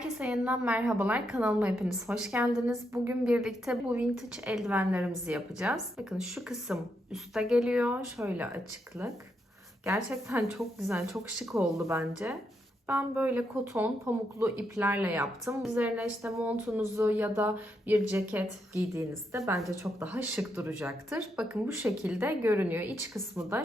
Herkese yeniden merhabalar. Kanalıma hepiniz hoş geldiniz. Bugün birlikte bu vintage eldivenlerimizi yapacağız. Bakın şu kısım üste geliyor. Şöyle açıklık. Gerçekten çok güzel, çok şık oldu bence. Ben böyle koton, pamuklu iplerle yaptım. Üzerine işte montunuzu ya da bir ceket giydiğinizde bence çok daha şık duracaktır. Bakın bu şekilde görünüyor. İç kısmı da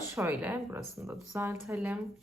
şöyle. Burasını da düzeltelim.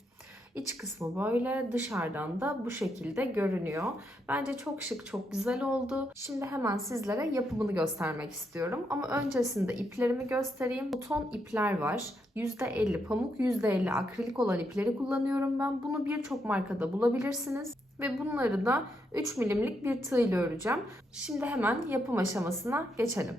İç kısmı böyle, dışarıdan da bu şekilde görünüyor. Bence çok şık, çok güzel oldu. Şimdi hemen sizlere yapımını göstermek istiyorum. Ama öncesinde iplerimi göstereyim. Bu ipler var. %50 pamuk, %50 akrilik olan ipleri kullanıyorum ben. Bunu birçok markada bulabilirsiniz. Ve bunları da 3 milimlik bir tığ ile öreceğim. Şimdi hemen yapım aşamasına geçelim.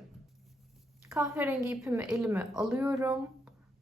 Kahverengi ipimi elime alıyorum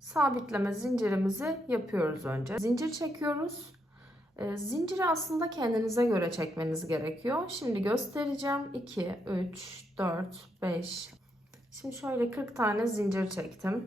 sabitleme zincirimizi yapıyoruz önce. Zincir çekiyoruz. E, zinciri aslında kendinize göre çekmeniz gerekiyor. Şimdi göstereceğim. 2, 3, 4, 5. Şimdi şöyle 40 tane zincir çektim.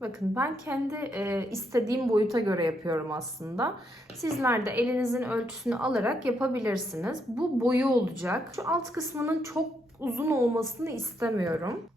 Bakın ben kendi e, istediğim boyuta göre yapıyorum aslında. Sizler de elinizin ölçüsünü alarak yapabilirsiniz. Bu boyu olacak. Şu alt kısmının çok uzun olmasını istemiyorum.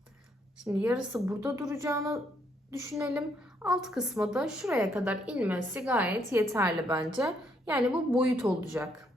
Şimdi yarısı burada duracağını düşünelim. Alt kısma da şuraya kadar inmesi gayet yeterli bence. Yani bu boyut olacak.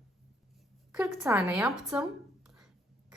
40 tane yaptım.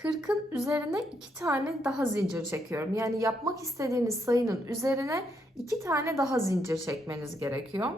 40'ın üzerine 2 tane daha zincir çekiyorum. Yani yapmak istediğiniz sayının üzerine 2 tane daha zincir çekmeniz gerekiyor.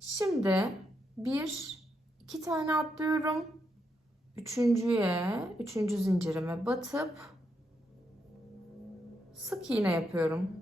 Şimdi 1 2 tane atlıyorum. Üçüncüye, üçüncü zincirime batıp sık iğne yapıyorum.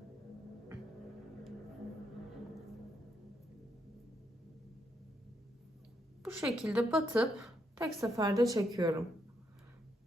Bu şekilde batıp tek seferde çekiyorum.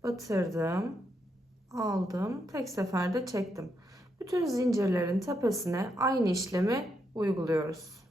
Batırdım, aldım, tek seferde çektim. Bütün zincirlerin tepesine aynı işlemi uyguluyoruz.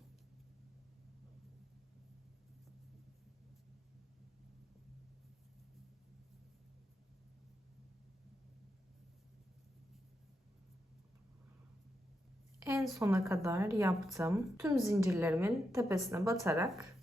En sona kadar yaptım. Tüm zincirlerimin tepesine batarak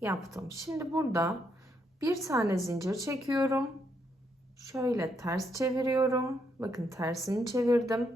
yaptım. Şimdi burada bir tane zincir çekiyorum. Şöyle ters çeviriyorum. Bakın tersini çevirdim.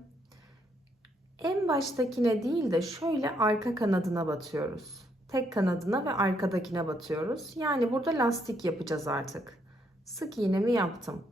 En baştakine değil de şöyle arka kanadına batıyoruz. Tek kanadına ve arkadakine batıyoruz. Yani burada lastik yapacağız artık. Sık iğnemi yaptım.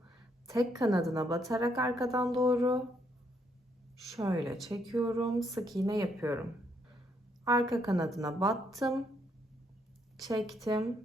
Tek kanadına batarak arkadan doğru şöyle çekiyorum. Sık iğne yapıyorum. Arka kanadına battım çektim.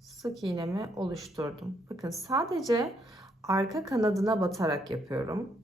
Sık iğnemi oluşturdum. Bakın sadece arka kanadına batarak yapıyorum.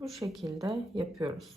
Bu şekilde yapıyoruz.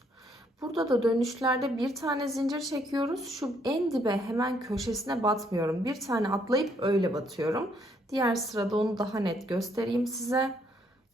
Burada da dönüşlerde bir tane zincir çekiyoruz. Şu en dibe hemen köşesine batmıyorum. Bir tane atlayıp öyle batıyorum. Diğer sırada onu daha net göstereyim size.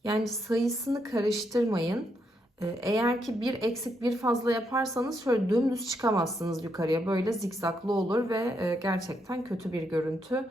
Yani sayısını karıştırmayın. Ee, eğer ki bir eksik bir fazla yaparsanız şöyle dümdüz çıkamazsınız yukarıya. Böyle zikzaklı olur ve e, gerçekten kötü bir görüntü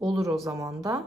olur o zaman da.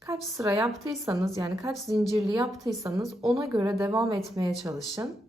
Kaç sıra yaptıysanız yani kaç zincirli yaptıysanız ona göre devam etmeye çalışın.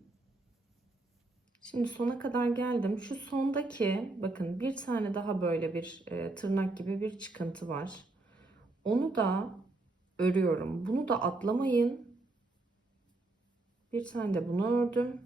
Şimdi sona kadar geldim. Şu sondaki bakın bir tane daha böyle bir e, tırnak gibi bir çıkıntı var. Onu da örüyorum. Bunu da atlamayın. Bir tane de bunu ördüm.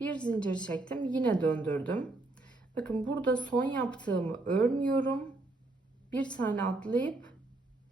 Bir zincir çektim. Yine döndürdüm. Bakın burada son yaptığımı örmüyorum. Bir tane atlayıp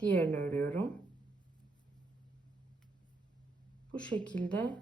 diğerini örüyorum. Bu şekilde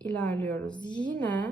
ilerliyoruz. Yine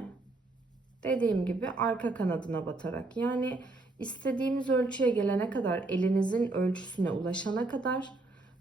dediğim gibi arka kanadına batarak yani istediğimiz ölçüye gelene kadar elinizin ölçüsüne ulaşana kadar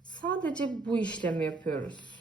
sadece bu işlemi yapıyoruz.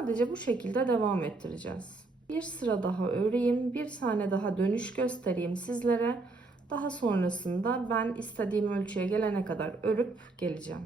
Sadece bu şekilde devam ettireceğiz. Bir sıra daha öreyim. Bir tane daha dönüş göstereyim sizlere. Daha sonrasında ben istediğim ölçüye gelene kadar örüp geleceğim.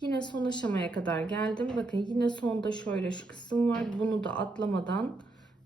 Yine son aşamaya kadar geldim. Bakın yine sonda şöyle şu kısım var. Bunu da atlamadan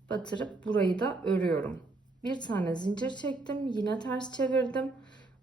batırıp burayı da örüyorum. Bir tane zincir çektim. Yine ters çevirdim.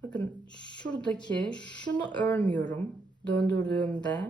Bakın şuradaki şunu örmüyorum. Döndürdüğümde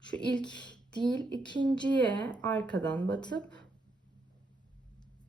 şu ilk değil ikinciye arkadan batıp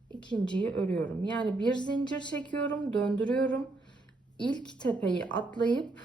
ikinciyi örüyorum. Yani bir zincir çekiyorum, döndürüyorum. İlk tepeyi atlayıp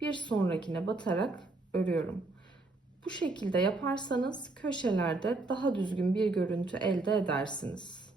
bir sonrakine batarak örüyorum. Bu şekilde yaparsanız köşelerde daha düzgün bir görüntü elde edersiniz.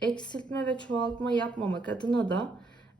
Eksiltme ve çoğaltma yapmamak adına da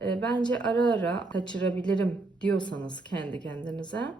e, bence ara ara kaçırabilirim diyorsanız kendi kendinize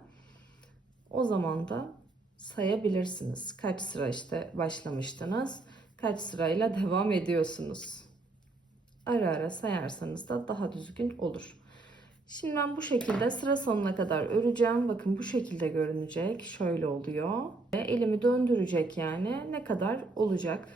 o zaman da sayabilirsiniz. Kaç sıra işte başlamıştınız, kaç sırayla devam ediyorsunuz. Ara ara sayarsanız da daha düzgün olur. Şimdi ben bu şekilde sıra sonuna kadar öreceğim. Bakın bu şekilde görünecek. Şöyle oluyor. Elimi döndürecek yani. Ne kadar olacak?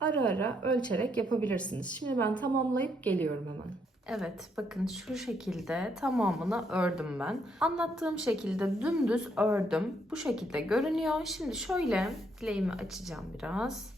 Ara ara ölçerek yapabilirsiniz. Şimdi ben tamamlayıp geliyorum hemen. Evet bakın şu şekilde tamamını ördüm ben. Anlattığım şekilde dümdüz ördüm. Bu şekilde görünüyor. Şimdi şöyle bileğimi açacağım biraz.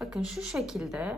Bakın şu şekilde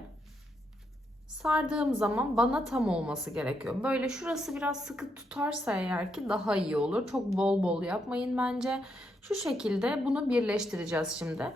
sardığım zaman bana tam olması gerekiyor. Böyle şurası biraz sıkı tutarsa eğer ki daha iyi olur. Çok bol bol yapmayın bence. Şu şekilde bunu birleştireceğiz şimdi.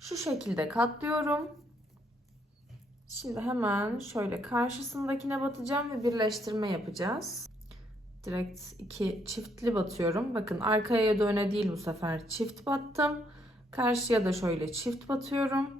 Şu şekilde katlıyorum. Şimdi hemen şöyle karşısındakine batacağım ve birleştirme yapacağız. Direkt iki çiftli batıyorum. Bakın arkaya döne değil bu sefer çift battım. Karşıya da şöyle çift batıyorum.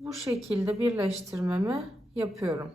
Bu şekilde birleştirmemi yapıyorum.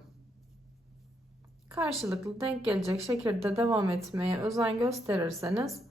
Karşılıklı denk gelecek şekilde devam etmeye özen gösterirseniz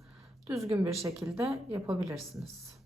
düzgün bir şekilde yapabilirsiniz.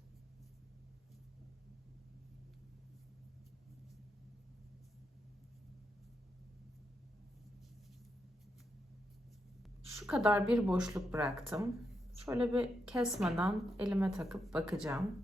Şu kadar bir boşluk bıraktım. Şöyle bir kesmeden elime takıp bakacağım.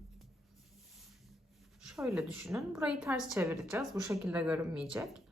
Şöyle düşünün. Burayı ters çevireceğiz. Bu şekilde görünmeyecek.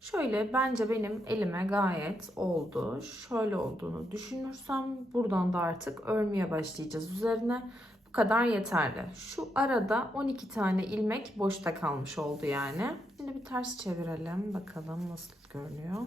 Şöyle bence benim elime gayet oldu. Şöyle olduğunu düşünürsem buradan da artık örmeye başlayacağız üzerine. Bu kadar yeterli. Şu arada 12 tane ilmek boşta kalmış oldu yani. Şimdi bir ters çevirelim. Bakalım nasıl görünüyor.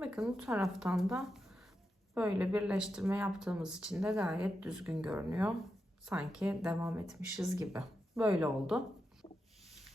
Bakın bu taraftan da böyle birleştirme yaptığımız için de gayet düzgün görünüyor. Sanki devam etmişiz gibi. Böyle oldu.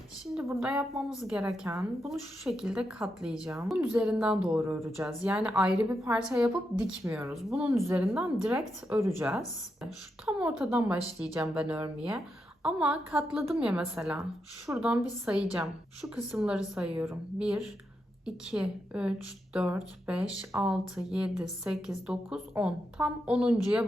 Şimdi burada yapmamız gereken bunu şu şekilde katlayacağım. Bunun üzerinden doğru öreceğiz. Yani ayrı bir parça yapıp dikmiyoruz. Bunun üzerinden direkt öreceğiz. Şu tam ortadan başlayacağım ben örmeye. Ama katladım ya mesela. Şuradan bir sayacağım. Şu kısımları sayıyorum. 1, 2, 3, 4, 5, 6, 7, 8, 9, 10. Tam 10.ya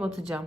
batacağım.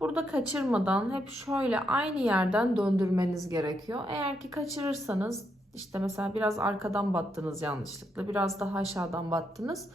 Burada kaçırmadan hep şöyle aynı yerden döndürmeniz gerekiyor. Eğer ki kaçırırsanız işte mesela biraz arkadan battınız yanlışlıkla. Biraz daha aşağıdan battınız.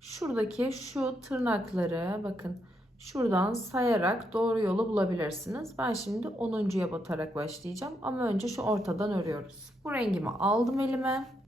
Şuradaki şu tırnakları bakın şuradan sayarak doğru yolu bulabilirsiniz. Ben şimdi 10.ya batarak başlayacağım. Ama önce şu ortadan örüyoruz. Bu rengimi aldım elime.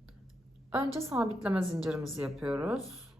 Önce sabitleme zincirimizi yapıyoruz.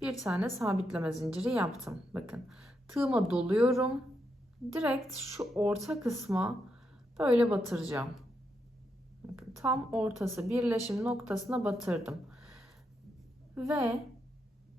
Bir tane sabitleme zinciri yaptım. Bakın tığıma doluyorum. Direkt şu orta kısma böyle batıracağım. Bakın tam ortası birleşim noktasına batırdım. Ve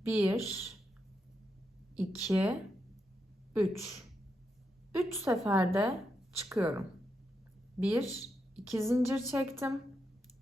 1 2 3 3 seferde çıkıyorum. 1 2 zincir çektim.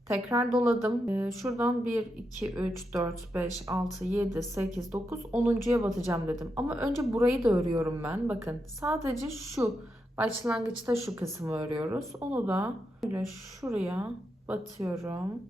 Tekrar doladım. Ee, şuradan 1, 2, 3, 4, 5, 6, 7, 8, 9, 10.ya batacağım dedim. Ama önce burayı da örüyorum ben. Bakın sadece şu başlangıçta şu kısmı örüyoruz. Onu da böyle şuraya batıyorum.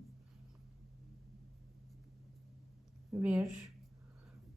1,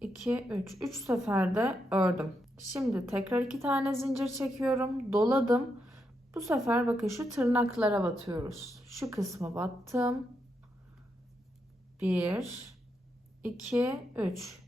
2, 3. 3 seferde ördüm. Şimdi tekrar iki tane zincir çekiyorum. Doladım. Bu sefer bakın şu tırnaklara batıyoruz. Şu kısma battım. 1 2 3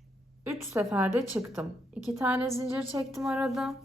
3 seferde çıktım. 2 tane zincir çektim arada.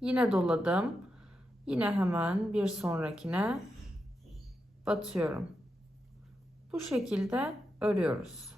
Yine doladım. Yine hemen bir sonrakine batıyorum. Bu şekilde örüyoruz.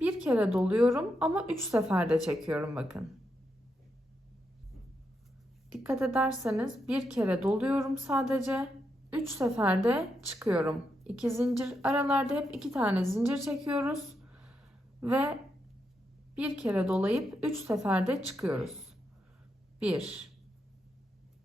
Bir kere doluyorum ama 3 seferde çekiyorum bakın. Dikkat ederseniz bir kere doluyorum sadece. 3 seferde çıkıyorum. 2 zincir aralarda hep 2 tane zincir çekiyoruz. Ve bir kere dolayıp 3 seferde çıkıyoruz. 1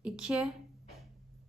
2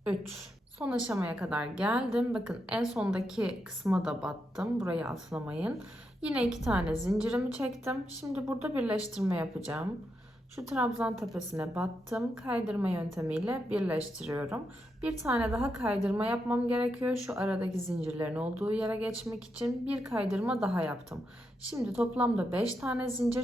3 Son aşamaya kadar geldim. Bakın en sondaki kısma da battım. Burayı atlamayın. Yine iki tane zincirimi çektim. Şimdi burada birleştirme yapacağım. Şu trabzan tepesine battım. Kaydırma yöntemiyle birleştiriyorum. Bir tane daha kaydırma yapmam gerekiyor. Şu aradaki zincirlerin olduğu yere geçmek için bir kaydırma daha yaptım. Şimdi toplamda 5 tane zincir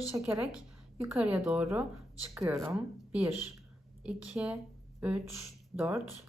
çekerek yukarıya doğru çıkıyorum. 1, 2, 3, 4,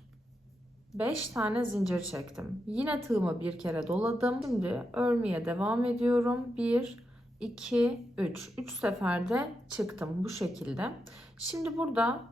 5 tane zincir çektim. Yine tığımı bir kere doladım. Şimdi örmeye devam ediyorum. 1, 2, 3. 3 seferde çıktım bu şekilde. Şimdi burada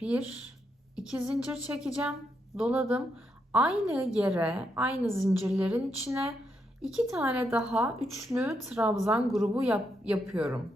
1, 2 zincir çekeceğim. Doladım. Aynı yere, aynı zincirlerin içine iki tane daha üçlü trabzan grubu yap, yapıyorum.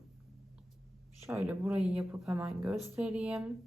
Şöyle burayı yapıp hemen göstereyim.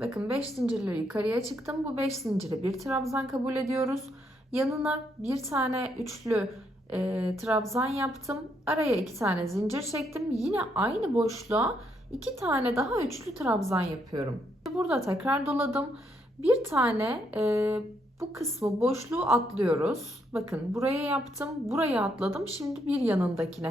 Bakın 5 zincirle yukarıya çıktım. Bu 5 zinciri bir trabzan kabul ediyoruz. Yanına bir tane üçlü e, trabzan yaptım. Araya iki tane zincir çektim. Yine aynı boşluğa iki tane daha üçlü trabzan yapıyorum. Burada tekrar doladım. Bir tane e, bu kısmı boşluğu atlıyoruz. Bakın buraya yaptım. Buraya atladım. Şimdi bir yanındakine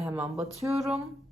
hemen batıyorum.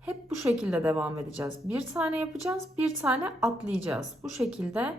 Hep bu şekilde devam edeceğiz. Bir tane yapacağız, bir tane atlayacağız. Bu şekilde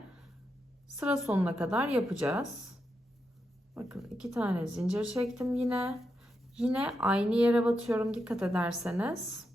sıra sonuna kadar yapacağız. Bakın iki tane zincir çektim yine. Yine aynı yere batıyorum dikkat ederseniz.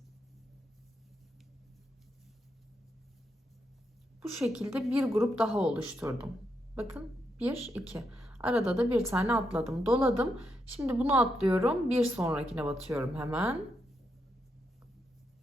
Bu şekilde bir grup daha oluşturdum. Bakın 1 2. Arada da bir tane atladım, doladım. Şimdi bunu atlıyorum. Bir sonrakine batıyorum hemen.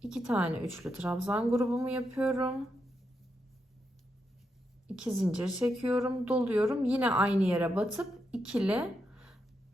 2 tane üçlü trabzan grubumu yapıyorum. 2 zincir çekiyorum, doluyorum. Yine aynı yere batıp ikili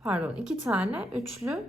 pardon 2 tane üçlü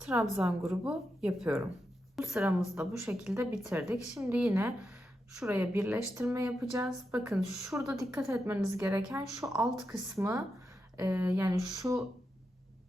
trabzan grubu yapıyorum. Bu sıramızda bu şekilde bitirdik. Şimdi yine şuraya birleştirme yapacağız. Bakın şurada dikkat etmeniz gereken şu alt kısmı e, yani şu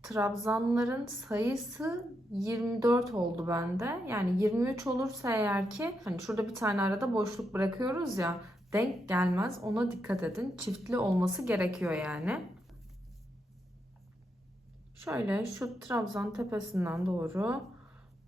trabzanların sayısı 24 oldu bende. Yani 23 olursa eğer ki hani şurada bir tane arada boşluk bırakıyoruz ya denk gelmez. Ona dikkat edin. Çiftli olması gerekiyor yani. Şöyle şu trabzan tepesinden doğru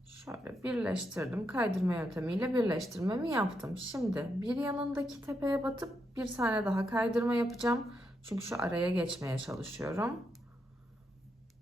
şöyle birleştirdim. Kaydırma yöntemiyle birleştirmemi yaptım. Şimdi bir yanındaki tepeye batıp bir tane daha kaydırma yapacağım. Çünkü şu araya geçmeye çalışıyorum.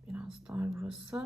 Biraz dar burası.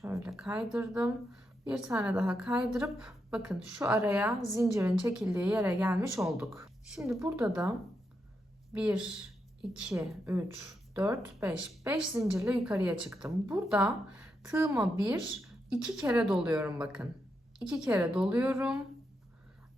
Şöyle kaydırdım. Bir tane daha kaydırıp bakın şu araya zincirin çekildiği yere gelmiş olduk. Şimdi burada da 1, 2, 3, 4, 5. 5 zincirle yukarıya çıktım. Burada tığıma 1, 2 kere doluyorum bakın. 2 kere doluyorum.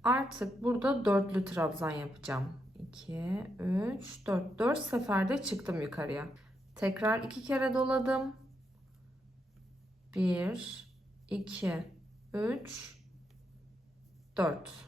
Artık burada dörtlü trabzan yapacağım. 2, 3, 4. 4 seferde çıktım yukarıya. Tekrar 2 kere doladım. 1, 2, 3, 4.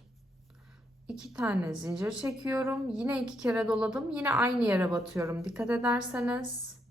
2 tane zincir çekiyorum. Yine 2 kere doladım. Yine aynı yere batıyorum. Dikkat ederseniz.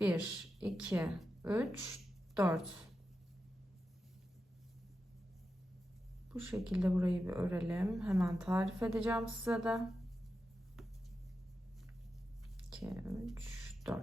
1, 2, 3, 4. Bu şekilde burayı bir örelim. Hemen tarif edeceğim size de. 2, 3, 4.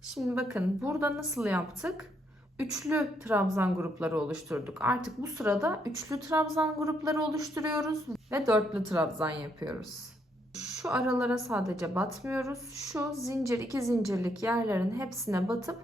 Şimdi bakın burada nasıl yaptık? Üçlü trabzan grupları oluşturduk. Artık bu sırada üçlü trabzan grupları oluşturuyoruz ve dörtlü trabzan yapıyoruz. Şu aralara sadece batmıyoruz. Şu zincir iki zincirlik yerlerin hepsine batıp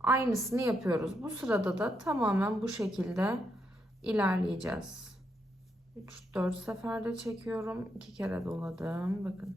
aynısını yapıyoruz. Bu sırada da tamamen bu şekilde ilerleyeceğiz. 3-4 seferde çekiyorum. 2 kere doladım. Bakın.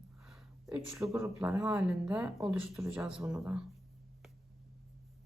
Üçlü gruplar halinde oluşturacağız bunu da.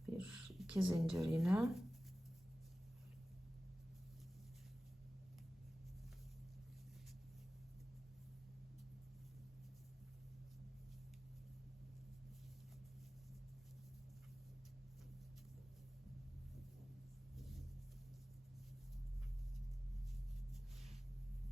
1 2 zincir yine.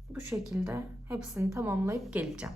Bu şekilde hepsini tamamlayıp geleceğim.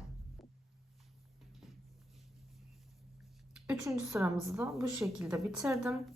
Üçüncü sıramızı da bu şekilde bitirdim.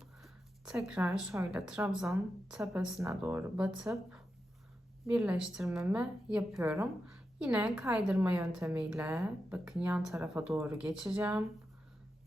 Tekrar şöyle trabzan tepesine doğru batıp birleştirmemi yapıyorum. Yine kaydırma yöntemiyle bakın yan tarafa doğru geçeceğim.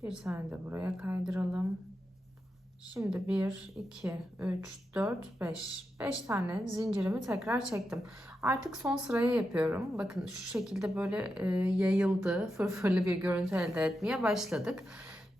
Bir tane de buraya kaydıralım. Şimdi 1, 2, 3, 4, 5. 5 tane zincirimi tekrar çektim. Artık son sıraya yapıyorum. Bakın şu şekilde böyle e, yayıldı, fırfırlı bir görüntü elde etmeye başladık.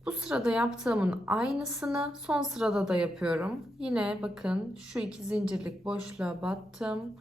Bu sırada yaptığımın aynısını son sırada da yapıyorum. Yine bakın şu iki zincirlik boşluğa battım.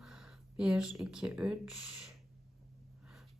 1, 2, 3,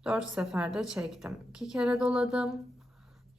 4 seferde çektim. 2 kere doladım.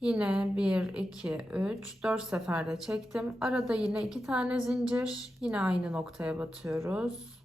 Yine 1, 2, 3, 4 seferde çektim. Arada yine 2 tane zincir. Yine aynı noktaya batıyoruz.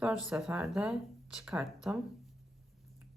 4 seferde çıkarttım.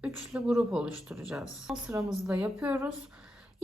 Üçlü grup oluşturacağız. Son sıramızı da yapıyoruz.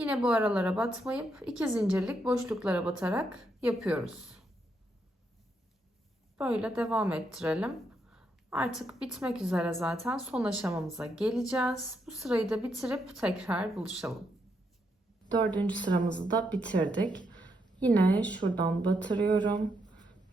Yine bu aralara batmayıp iki zincirlik boşluklara batarak yapıyoruz. Böyle devam ettirelim. Artık bitmek üzere zaten son aşamamıza geleceğiz. Bu sırayı da bitirip tekrar buluşalım. Dördüncü sıramızı da bitirdik. Yine şuradan batırıyorum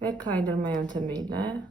ve kaydırma yöntemiyle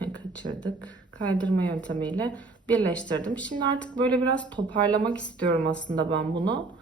kaçırdık. Kaydırma yöntemiyle birleştirdim. Şimdi artık böyle biraz toparlamak istiyorum aslında ben bunu.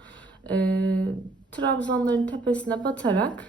Ee, trabzanların tepesine batarak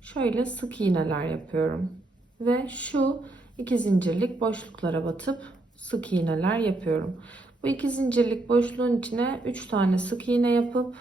şöyle sık iğneler yapıyorum. Ve şu iki zincirlik boşluklara batıp sık iğneler yapıyorum. Bu iki zincirlik boşluğun içine 3 tane sık iğne yapıp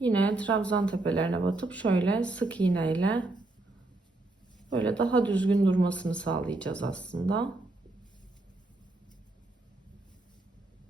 yine trabzan tepelerine batıp şöyle sık iğne ile böyle daha düzgün durmasını sağlayacağız aslında.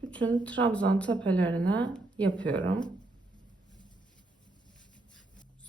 Bütün trabzan tepelerine yapıyorum.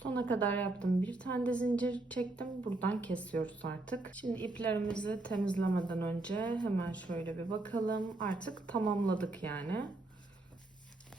Sona kadar yaptım. Bir tane de zincir çektim. Buradan kesiyoruz artık. Şimdi iplerimizi temizlemeden önce hemen şöyle bir bakalım. Artık tamamladık yani.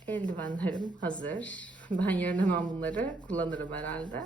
Eldivenlerim hazır. Ben yarın hemen bunları kullanırım herhalde.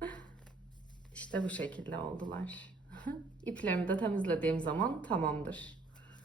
İşte bu şekilde oldular. İplerimi de temizlediğim zaman tamamdır.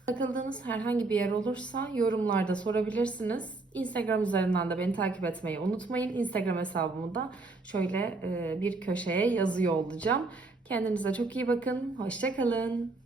Takıldığınız herhangi bir yer olursa yorumlarda sorabilirsiniz. Instagram üzerinden de beni takip etmeyi unutmayın. Instagram hesabımı da şöyle e, bir köşeye yazıyor olacağım. Kendinize çok iyi bakın. Hoşçakalın.